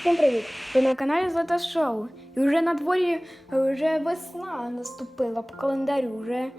Всім привіт! Ви на каналі Злата Шоу. І вже на дворі е, вже весна наступила по календарю, вже, е,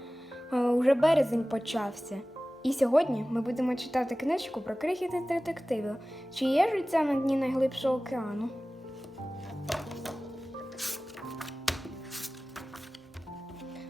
вже березень почався. І сьогодні ми будемо читати книжку про крихіти детективів, чи є життя на дні найглибшого океану.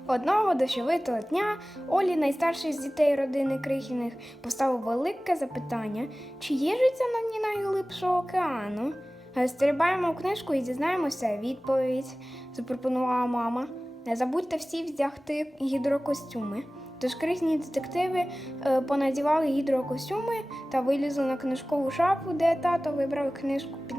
Одного дощовитого дня Олі, найстарший з дітей родини Крихіних, поставив велике запитання, чи є життя на дні найглибшого океану. Е, Стрибаємо в книжку і дізнаємося відповідь, запропонувала мама. Не забудьте всі взяти гідрокостюми. Тож крихні детективи е, понадівали гідрокостюми та вилізли на книжкову шафу, де тато вибрав книжку під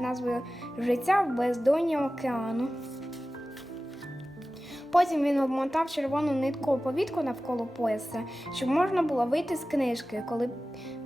назвою Життя в бездонні океану. Потім він обмотав червону нитку оповідку навколо пояса, щоб можна було вийти з книжки, коли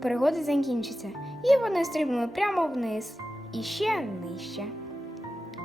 пригоди закінчаться. І вони стрибнули прямо вниз і ще нижче.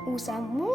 У саму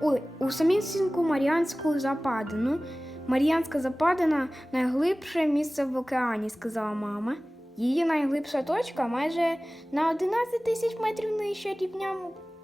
у, у самісіньку Маріанську западину. Маріанська западина найглибше місце в океані, сказала мама. Її найглибша точка майже на 11 тисяч метрів нижче рівня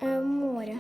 е, моря.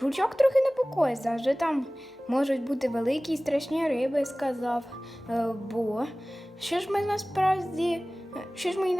Жучок трохи непокоїться, адже там можуть бути великі і страшні риби, сказав е, Бо. Що ж ми насправді, е, що ж ми і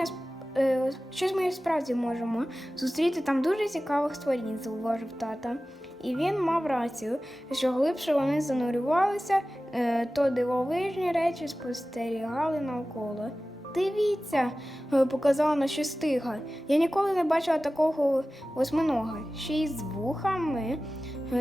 е, що ми справді можемо зустріти там дуже цікавих створінь, зауважив тата. І він мав рацію, що глибше вони занурювалися, е, то дивовижні речі спостерігали навколо. Дивіться, е, показала на щось тига. Я ніколи не бачила такого восьминога. Ще й з вухами.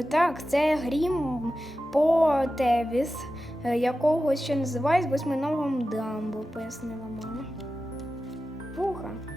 Так, це грім Потевіс, е, якого ще називають восьминогом Дамбо, пояснила мама. Вуха.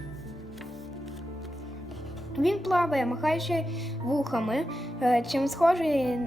Він плаває, махаючи вухами, е, чим схожий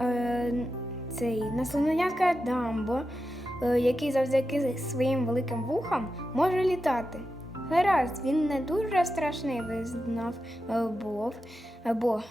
е, цей на слоненятка Дамбо, е, який завдяки своїм великим вухам може літати. Гаразд, він не дуже страшний, визнав е, Бо,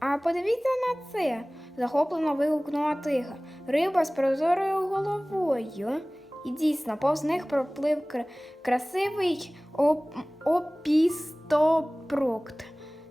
а подивіться на це, захоплено вигукнула тига. Риба з прозорою головою. І дійсно, повз них проплив кра- красивий оп- опістопрокт.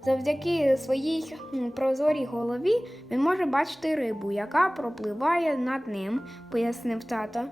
Завдяки своїй прозорій голові він може бачити рибу, яка пропливає над ним, пояснив тато.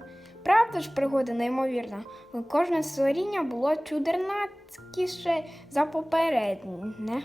Правда ж, пригода неймовірна. Кожне створіння було чудернацькіше за попереднє.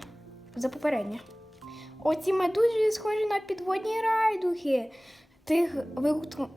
За попереднє. Оці медузі схожі на підводні райдухи. Тих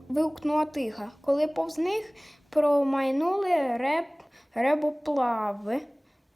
вигукнула тиха, коли повз них промайнули реб, ребоплави.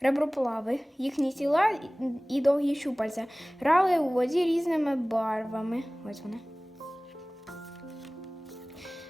Реброплави, їхні тіла і- і довгі щупальця грали у воді різними барвами. Ось вони.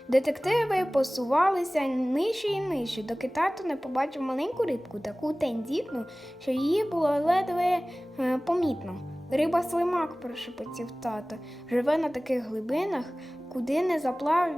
Детективи посувалися нижче і нижче, доки тато не побачив маленьку рибку, таку тендітну, що її було ледве е, помітно. Риба слимак, прошепотів тато, живе на таких глибинах, куди не, заплав...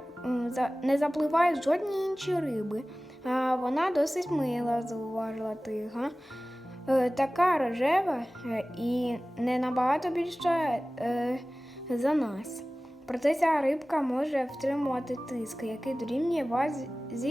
не запливають жодні інші риби. А вона досить мила, зауважила тига. Е, така рожева е, і не набагато більша е, за нас. Проте ця рибка може втримувати тиск, який дорівнює вазі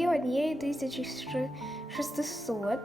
однієї тисячі ши- 600 е,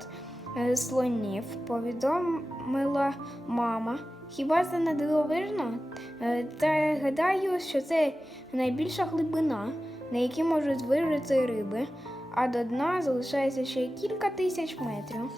слонів, повідомила мама. Хіба це не дивовижно? Е, Та гадаю, що це найбільша глибина, на якій можуть вижити риби, а до дна залишається ще кілька тисяч метрів.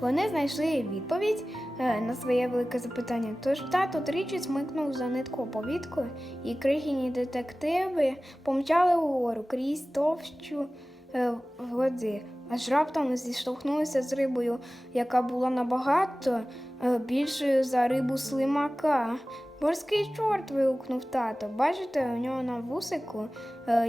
Вони знайшли відповідь е, на своє велике запитання. Тож тато тричі смикнув за нитку повідку, і крихіні детективи помчали угору крізь товщу е, води. Аж раптом зіштовхнулися з рибою, яка була набагато е, більшою за рибу слимака. Морський чорт. вигукнув тато. Бачите, у нього на вусику е,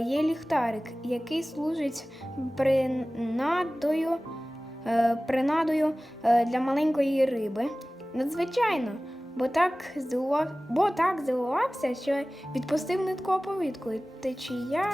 є ліхтарик, який служить принадою е, принадою для маленької риби. Надзвичайно, бо так здивував, бо так здивувався, що відпустив нитку оповідку, і течія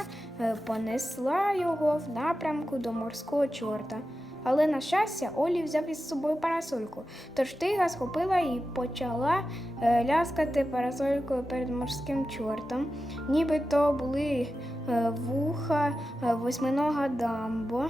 е, понесла його в напрямку до морського чорта. Але, на щастя, Олі взяв із собою парасольку, тож тига схопила і почала е, ляскати парасолькою перед морським чортом, ніби то були е, вуха восьминога дамбо.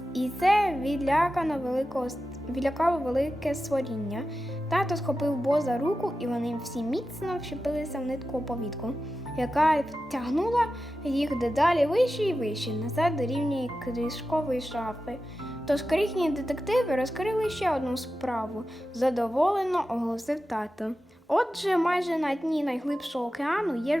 І це відлякано великого відлякало велике створіння. Тато схопив Бо за руку, і вони всі міцно вчепилися в нитку повітку, яка тягнула їх дедалі вище і вище, назад до рівня книжкової шафи. Тож крихні детективи розкрили ще одну справу, задоволено оголосив тато. Отже, майже на дні найглибшого океану є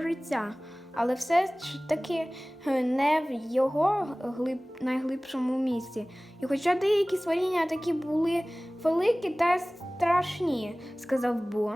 життя, але все ж таки е, не в його глиб, найглибшому місці. І хоча деякі створіння такі були великі та страшні, сказав Бо,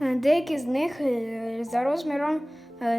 е, деякі з них е, за розміром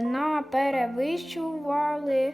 наперевищували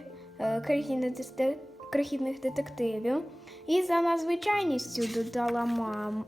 крихітних детективів. І за надзвичайністю додала мам...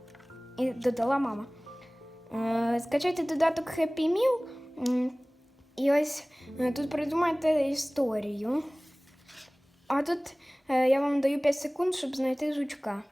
і додала мама. Скачайте додаток Happy Meal. І ось е, тут придумайте історію. А тут е, я вам даю 5 секунд, щоб знайти жучка.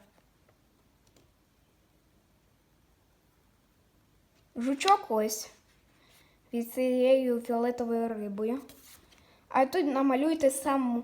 Жучок ось від цією фіолетовою рибою. А тут намалюйте саму,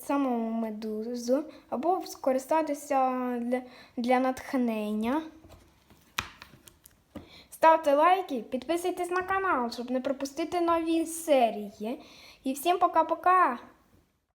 саму медузу або скористатися для, для натхнення. Ставте лайки, підписуйтесь на канал, щоб не пропустити нові серії. І всім пока-пока!